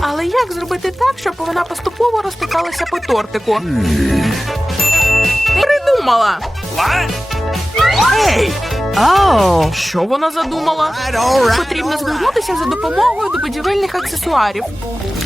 Але як зробити так, щоб вона поступово розтикалася по тортику? Придумала. Oh. Що вона задумала? Потрібно звернутися за допомогою до будівельних аксесуарів.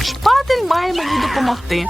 Шпатель має мені допомогти.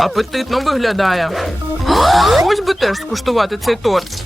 Апетитно виглядає. Ось би теж скуштувати цей торт.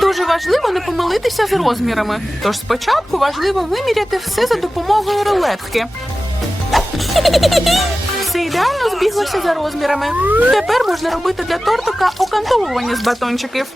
Дуже важливо не помилитися з розмірами. Тож спочатку важливо виміряти все за допомогою рулетки. Все ідеально збіглося за розмірами. Тепер можна робити для тортика окантовування з батончиків.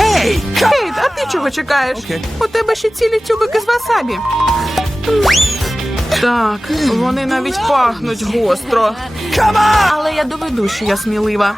Hey, Кейт, а ти чого чекаєш? Окей. У тебе ще цілі тюбики з васабі. Так, вони навіть пахнуть гостро. Але я доведу, що я смілива.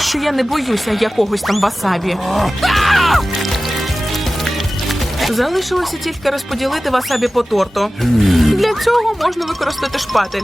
Що я не боюся якогось там васабі. Залишилося тільки розподілити васабі по торту. Для цього можна використати шпатель.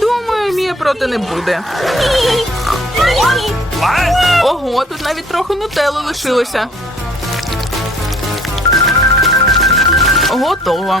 Думаю, Мія проти не буде. Ого, тут навіть трохи нутелли лишилося. Готово.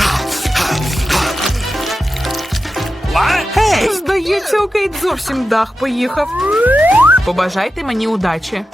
Hey! Здається, у Кейт зовсім дах поїхав. Побажайте мені удачі.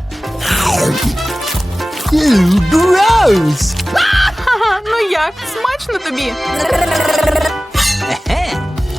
Gross! Ну як, смачно тобі?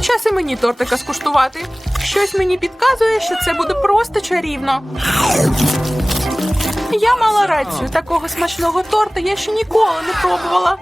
Час і мені тортика скуштувати. Щось мені підказує, що це буде просто чарівно. Я мала рацію, такого смачного торта я ще ніколи не пробувала.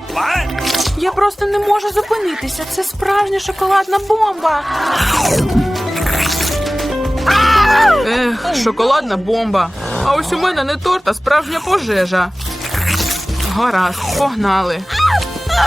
Я просто не можу зупинитися. Це справжня шоколадна бомба. Ех, шоколадна бомба. А ось у мене не торт, а справжня пожежа. Гаразд, погнали.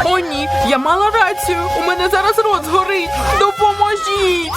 О, ні, я мала рацію. У мене зараз рот згорить. Допоможіть.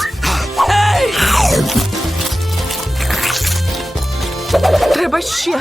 Треба ще.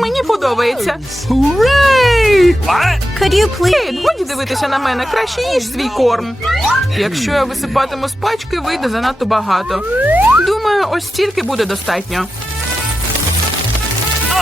Мені подобається. Hooray! Could you please? Кейт, годі дивитися на мене, краще їж свій корм. Якщо я висипатиму з пачки, вийде занадто багато. Думаю, ось стільки буде достатньо.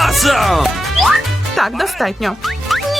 Awesome! Так, достатньо.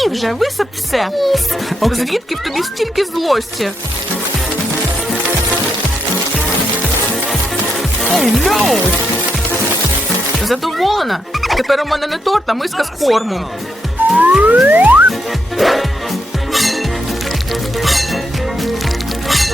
Ні, вже висип все. Звідки в тобі стільки злості? Oh no! Задоволена? Тепер у мене не торт, а миска з кормом.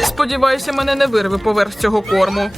Сподіваюся, мене не вирве поверх цього корму.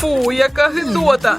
Фу, яка гидота!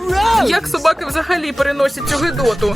Як собаки взагалі переносять цю гидоту?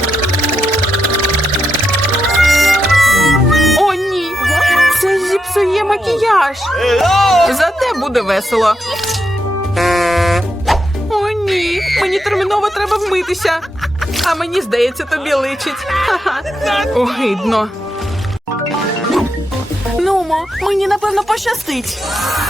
Зіпсує макіяж. Зате буде весело. О, ні. Мені терміново треба вмитися. А мені здається, тобі личить. Огидно. Нумо, мені напевно пощастить.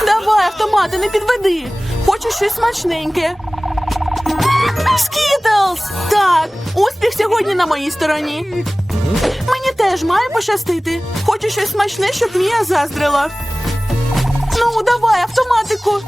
Давай, автомати, не підведи. Хочу щось смачненьке. Скітлз! Так, успіх сьогодні на моїй стороні. Мені теж має пощастити. Хочу щось смачне, щоб Мія заздрила. Ну, давай, автоматику.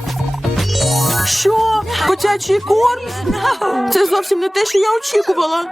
Що? Котячий корм? Це зовсім не те, що я очікувала.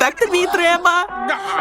Так тобі і треба.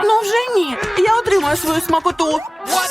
Ну вже ні. Я отримаю свою смакоту.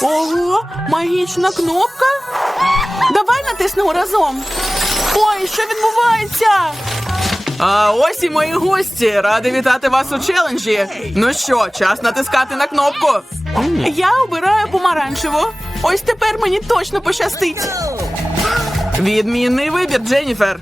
Ого, магічна кнопка. Давай натиснемо разом. Ой, що відбувається? А ось і мої гості. Ради вітати вас у челенджі. Ну що, час натискати на кнопку. Я обираю помаранчеву. Ось тепер мені точно пощастить. Відмінний вибір, Дженніфер.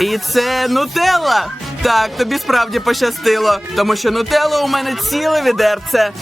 І це нутелла. Так, тобі справді пощастило, тому що нутелла у мене ціле відерце.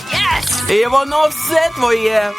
І воно все твоє.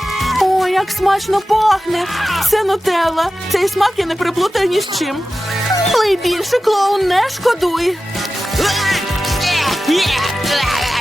Ой, як смачно пахне. Це нутелла. Цей смак я не приплутаю ні з чим. Лий більше, клоун, не шкодуй.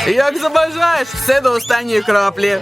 Як забажаєш, все до останньої краплі.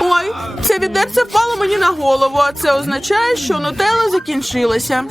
Ой, це відерце впало мені на голову, а це означає, що нутелла закінчилася.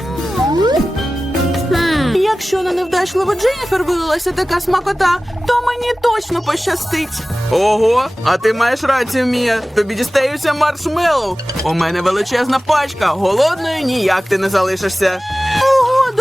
Якщо на невдачливу Дженніфер вилилася така смакота, то мені точно пощастить. Ого, а ти маєш рацію, Мія. Тобі дістаються маршмеллоу. У мене величезна пачка. Голодною ніяк ти не залишишся.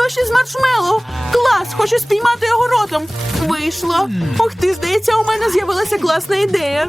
Ого, дощ із маршмеллоу. Клас, хочу спіймати його ротом. Вийшло. Ух ти, здається, у мене з'явилася класна ідея.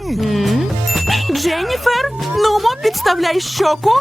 Дженніфер, нумо, підставляй щоку.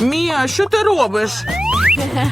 Мія, що ти робиш?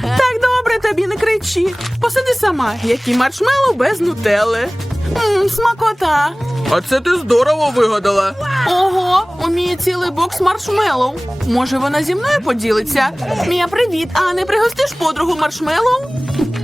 Так добре, тобі не кричи. Посиди сама, які маршмеллоу без нутелли. Мм, смакота. А це ти здорово вигадала. Ого, у Мії цілий бокс маршмеллоу. Може, вона зі мною поділиться? Мія, привіт. А не пригостиш подругу маршмеллоу?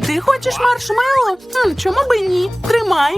Ти хочеш маршмеллоу? Хм, чому би ні? Тримай.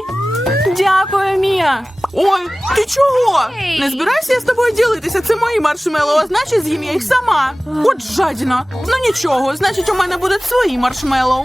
Дякую, Мія. Ой, ти чого? Не збирайся я з тобою ділитися. Це мої маршмеллоу, а значить з'їм я їх сама. От жадіна. Ну нічого, значить, у мене будуть свої маршмеллоу.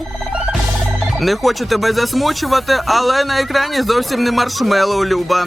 Не хочу тебе засмучувати, але на екрані зовсім не маршмеллоу, Люба.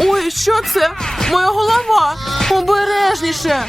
Ой, що це? Моя голова. Обережніше.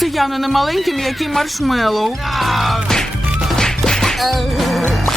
Це явно не маленький м'який маршмеллоу.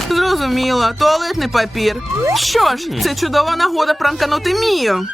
Зрозуміло, туалетний папір. Що ж, це чудова нагода пранканути Мію.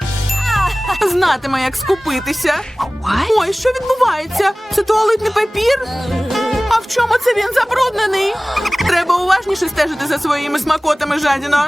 Знатиме, як скупитися. Ой, що відбувається? Це туалетний папір? А в чому це він забруднений? Треба уважніше стежити за своїми смакотами, жадіно.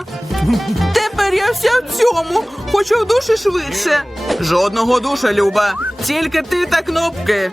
Тепер я вся в цьому. Хочу в душі швидше. Жодного душа, Люба. Тільки ти та кнопки.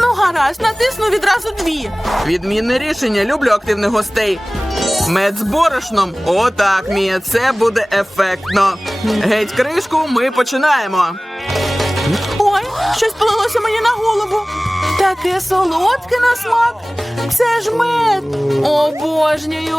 Ну, гаразд, натисну відразу дві. Відмінне рішення. Люблю активних гостей. Мед з борошном. Отак, Мія, це буде ефектно. Геть кришку, ми починаємо. Ой, щось полилося мені на голову. Таке солодке на смак. Це ж мед. Обожнюю.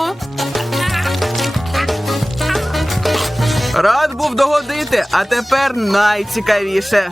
Рад був догодити, а тепер найцікавіше.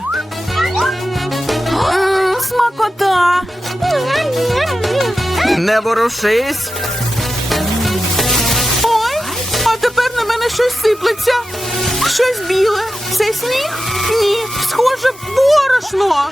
М, Смакота. Не ворушись. Ой, а тепер на мене щось сиплеться. Щось біле. Це сніг? Ні, схоже, борошно.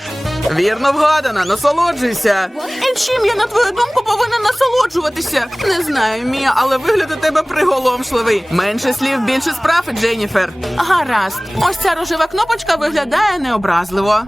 Вірно вгадана, насолоджуйся. І чим я, на твою думку, повинна насолоджуватися? Не знаю, Мія, але вигляд у тебе приголомшливий. Менше слів, більше справ, Дженніфер. Гаразд. Ось ця рожева кнопочка виглядає необразливо.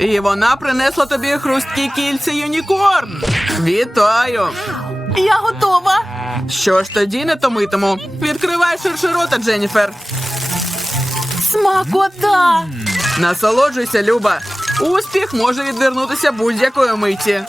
І вона принесла тобі хрусткі кільця юнікорн. Вітаю! Я готова. Що ж тоді не томитиму? Відкривай ширше рота, Дженніфер. Смакота! Насолоджуйся, Люба. Успіх може відвернутися будь-якої миті.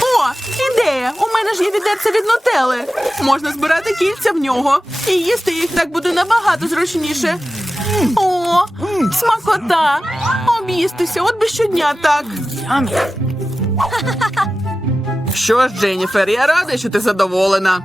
О, ідея! У мене ж є відерце від нутели. Можна збирати кільця в нього. І їсти їх так буде набагато зручніше. О, смакота! Об'їстися, от би щодня так. Що ж, Дженніфер, я рада, що ти задоволена.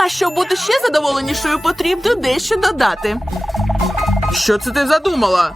А щоб бути ще задоволенішою, потрібно дещо додати. Що це ти задумала?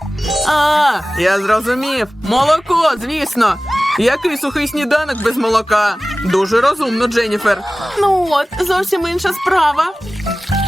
А, я зрозумів. Молоко, звісно. Який сухий сніданок без молока? Дуже розумно, Дженніфер. Ну от, зовсім інша справа.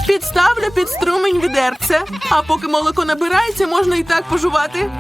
Підставлю під струмень відерце, а поки молоко набирається, можна і так пожувати.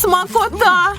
Смакота!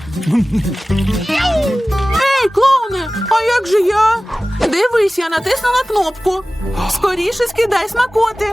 Ей, клоуне, а як же я? Дивись, я натиснула кнопку. Скоріше скидай смакоти.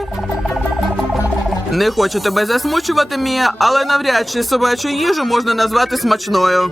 Не хочу тебе засмучувати, Мія, але навряд чи собачу їжу можна назвати смачною.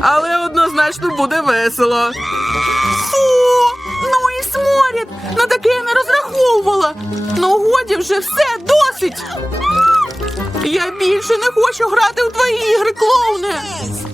Але однозначно буде весело. Фу! Ну і сморід! На таке я не розраховувала. Ну годі вже все досить. Я більше не хочу грати у твої ігри, клоуне.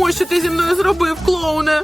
Ось що ти зі мною зробив, клоуне.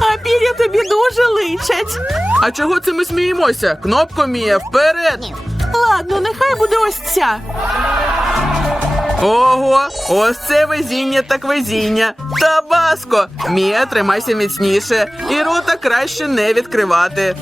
А пір'я тобі дуже личать. А чого це ми сміємося? Кнопко Мія, вперед! Ладно, нехай буде ось ця. Ого, ось це везіння так везіння. Табаско! Мія, тримайся міцніше. І рота краще не відкривати.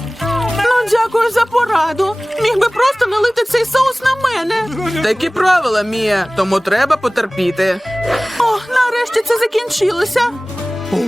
Ну, дякую за пораду. Міг би просто налити цей соус на мене. Такі правила, Мія, тому треба потерпіти. О, нарешті це закінчилося.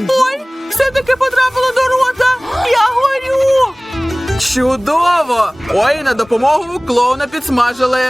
Ой, все-таки потрапило до рота. Я горю. Чудово! Ой, на допомогу клоуна підсмажили.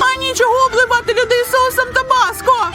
А нічого обливати людей соусом табаско.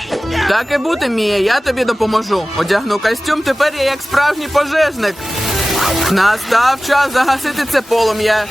Так і бути, Мія, я тобі допоможу. Одягну костюм, тепер я як справжній пожежник. Настав час загасити це полум'я.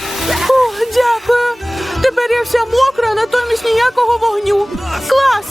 О, дякую. Тепер я вся мокра, натомість ніякого вогню. Клас!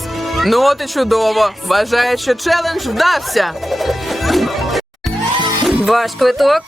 Ну от і чудово. Вважаю, що челендж вдався. Ваш квиток.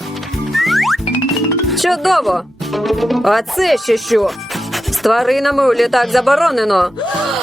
Чудово. А це ще що? З тваринами у літак заборонено.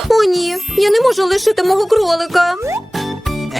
О, ні, я не можу лишити мого кролика.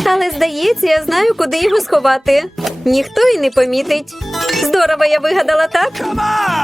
Але здається, я знаю, куди його сховати. Ніхто і не помітить. Здорово, я вигадала так.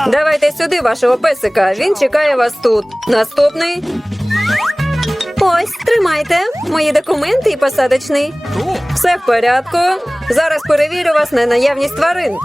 Давайте сюди вашого песика. Він чекає вас тут. Наступний. Ось, тримайте мої документи і посадочний. Все в порядку. Зараз перевірю вас на наявність тварин.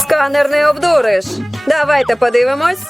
Сканер не обдуриш. Давайте подивимось.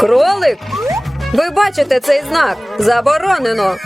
Кролик. Ви бачите цей знак? Заборонено.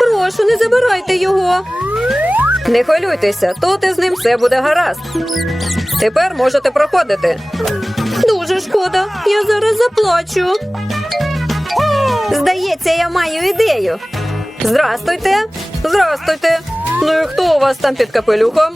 Прошу, не забирайте його. Не хвилюйтеся, тут із ним все буде гаразд. Тепер можете проходити. Дуже шкода, я зараз заплачу. Здається, я маю ідею. Здрастуйте. Здрастуйте. Ну і хто у вас там під капелюхом?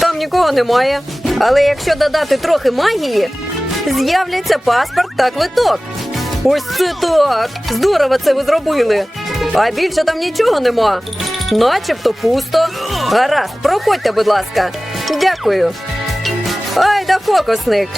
Там нікого немає. Але якщо додати трохи магії, з'являться паспорт та квиток. Ось це так! Здорово це ви зробили. А більше там нічого нема. Начебто пусто. Гаразд, проходьте, будь ласка. Дякую. Ай да фокусник.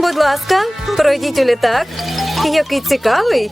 Будь ласка, пройдіть у літак. Який цікавий.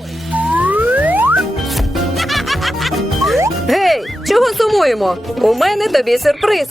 Гей, чого сумуємо? У мене тобі сюрприз.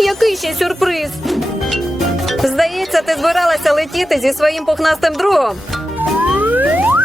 Який ще сюрприз? Здається, ти збиралася летіти зі своїм пухнастим другом.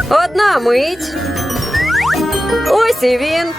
Одна мить. Ось і він.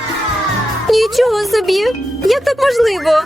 Нічого собі. Як так можливо?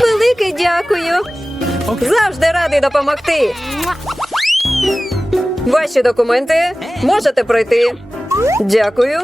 Велике дякую. Завжди радий допомогти. Ваші документи можете пройти. Дякую.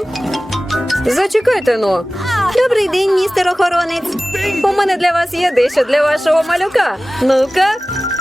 Зачекайте ну. Добрий день, містер охоронець. У мене для вас є дещо для вашого малюка. Ну-ка.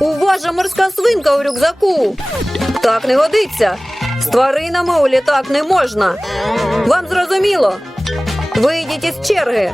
У вас же морська свинка у рюкзаку. Так не годиться. З тваринами у літак не можна. Вам зрозуміло? Вийдіть із черги.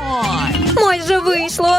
Майже вийшло.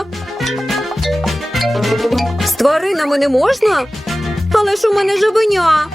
З тваринами не можна? Але ж у мене жабеня.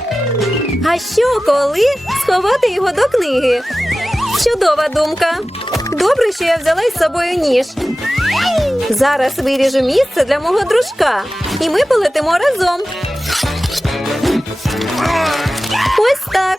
А що, коли сховати його до книги? Чудова думка. Добре, що я взяла із собою ніж. Зараз виріжу місце для мого дружка, і ми полетимо разом. Ось так.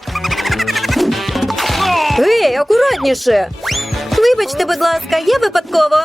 Гей, акуратніше. Вибачте, будь ласка, я випадково.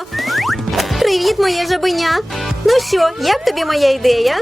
Привіт, моє жабеня. Ну що, як тобі моя ідея?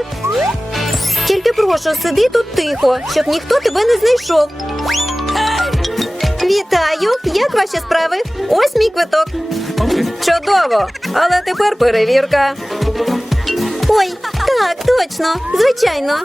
Тільки прошу, сиди тут тихо, щоб ніхто тебе не знайшов. Вітаю! Як ваші справи? Ось мій квиток. Чудово! Але тепер перевірка. Ой, точно, звичайно.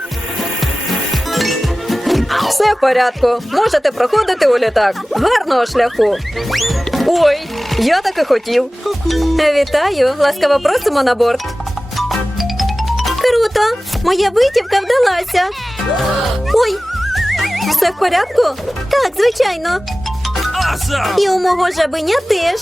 Все в порядку. Можете проходити у літак. Гарного шляху. Ой, я так і хотів. Вітаю! Ласкаво просимо на борт. Круто! Моя витівка вдалася. Ой, все в порядку? Так, звичайно. І у мого жабеня теж.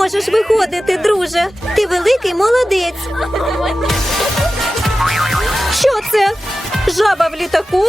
Можеш виходити, друже. Ти великий молодець. Що це? Жаба в літаку?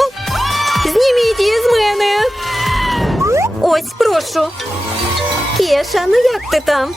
Зніміть її з мене. Ось, прошу. Кеша, ну як ти там?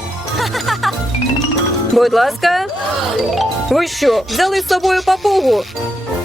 Будь ласка. Ви що, взяли з собою папугу?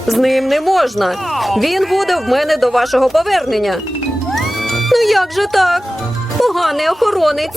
З ним не можна. Він буде в мене до вашого повернення. Ну як же так? Поганий охоронець.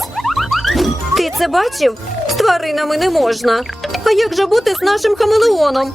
Ти це бачив? З тваринами не можна. А як же бути з нашим хамелеоном?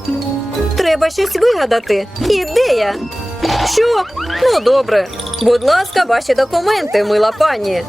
Треба щось вигадати. Ідея. Що? Ну, добре. Будь ласка, ваші документи, мила пані.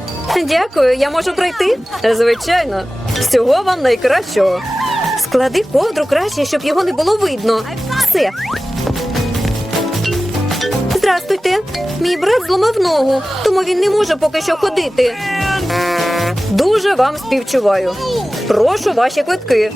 Дякую, я можу пройти? Звичайно. Всього вам найкращого. Склади ковдру краще, щоб його не було видно. Все. Здрастуйте. Мій брат зламав ногу, тому він не може поки що ходити. Дуже вам співчуваю. Прошу ваші квитки.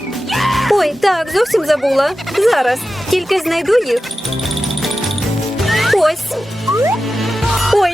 Ой, так, зовсім забула. Зараз. Тільки знайду їх. Ось. Ой,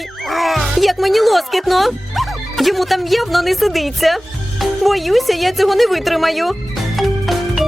як мені лоскітно. Йому там явно не сидиться. Боюся, я цього не витримаю.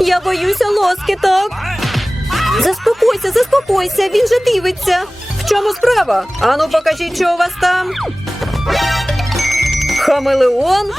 Я боюся лоскіток. Заспокойся, заспокойся, він же дивиться. В чому справа? Ану, покажіть, що у вас там. Хамелеон?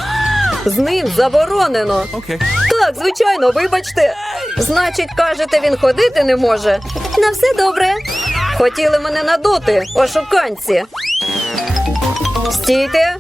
З ним заборонено. Okay. Так, звичайно, вибачте. Значить, кажете, він ходити не може. На все добре. Хотіли мене надути, ошуканці. Стійте.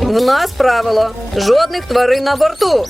В нас правило. Жодних тварин на борту.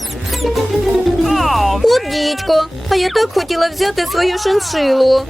От дідько, а я так хотіла взяти свою шиншилу.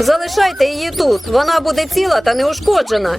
Залишайте її тут. Вона буде ціла та неушкоджена.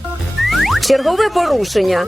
Чергове порушення.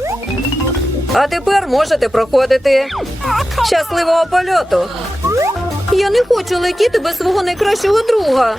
А тепер можете проходити. Щасливого польоту. Я не хочу летіти без свого найкращого друга.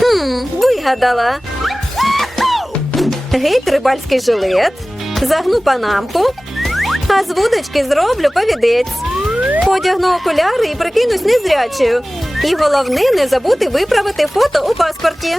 Хм, вигадала. Геть рибальський жилет, загну панамку, а з вудочки зроблю повідець. Одягну окуляри і прикинусь незрячою. І головне не забути виправити фото у паспорті.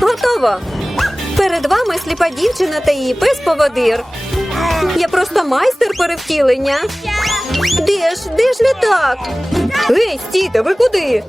Готово. Перед вами сліпа дівчина та її пес поводир. Я просто майстер перевтілення. Де ж, де ж літак? Гей, стійте, ви куди?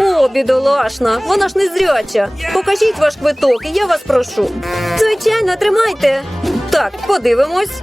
О, бідолашна, вона ж незряча. Покажіть ваш квиток, і я вас прошу. Звичайно, тримайте. Так, подивимось.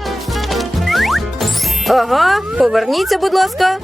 Ага, поверніться, будь ласка.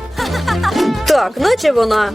Так, наче вона.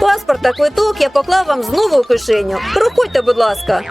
Паспорт та квиток я поклав вам знову у кишеню. Проходьте, будь ласка.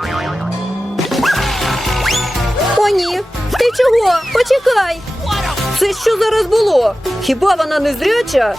О, ні. Ти чого? Почекай. Це що зараз було? Хіба вона не зряча?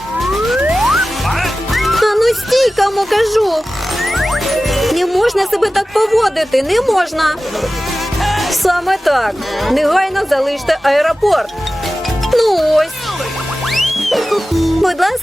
А ну стій, кому кажу. Не можна себе так поводити, не можна. Саме так. Негайно залиште аеропорт.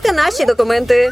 Ласка, наші документи.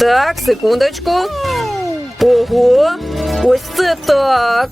Так, секундочку. Ого, ось це так.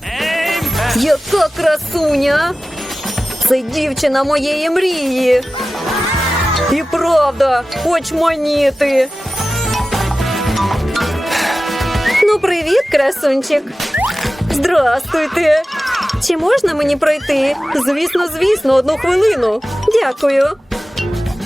Яка красуня! Це дівчина моєї мрії. І правда, очманіти. Ну, привіт, красунчик. Здрастуйте. Чи можна мені пройти? Звісно, звісно, одну хвилину. Дякую.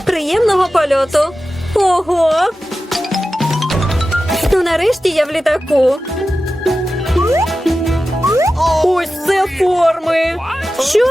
Приємного польоту. Ого. Ну, нарешті я в літаку. Ось це форми. Що?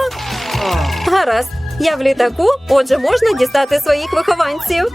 Гаразд. Я в літаку, отже, можна дістати своїх вихованців.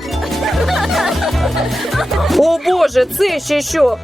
О Боже, це ще що?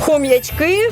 Хом'ячки?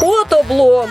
От облом.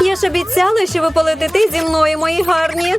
Я ж обіцяла, що ви полетите зі мною, мої гарні.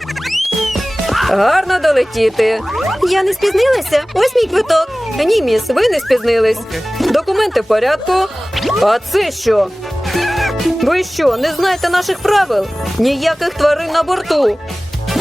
Гарно долетіти. Я не спізнилася. Ось мій квиток. Ні, міс, ви не спізнились. Документи в порядку. А це що? Ви що, не знаєте наших правил? Ніяких тварин на борту.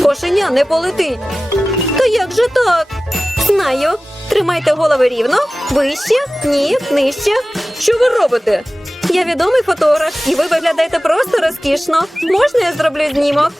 Кошеня не полетить. Та як же так? Знаю. Тримайте голови рівно, вище, ні, нижче. Що ви робите? Я відомий фотограф, і ви виглядаєте просто розкішно. Можна я зроблю знімок?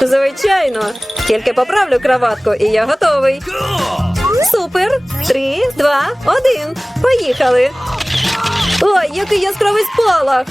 Звичайно. Тільки поправлю краватку, і я готовий. Супер! Три, два, один. Поїхали. Ой, який яскравий спалах!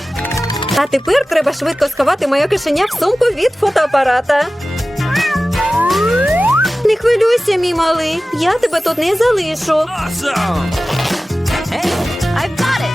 А тепер треба швидко сховати моє кишеня в сумку від фотоапарата. Не хвилюйся, мій малий. Я тебе тут не залишу.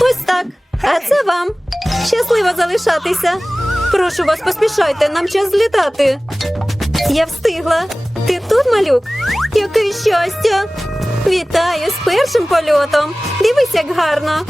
Ось так. А це вам. Щасливо залишатися. Прошу вас, поспішайте, нам час злітати. Я встигла. Ти тут, малюк? Яке щастя! Вітаю з першим польотом. Дивись, як гарно.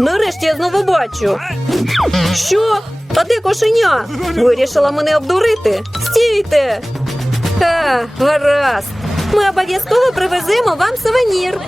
Нарешті я знову бачу. Що? А де кошеня? Вирішила мене обдурити. Стійте. А, гаразд. Ми обов'язково привеземо вам сувенір.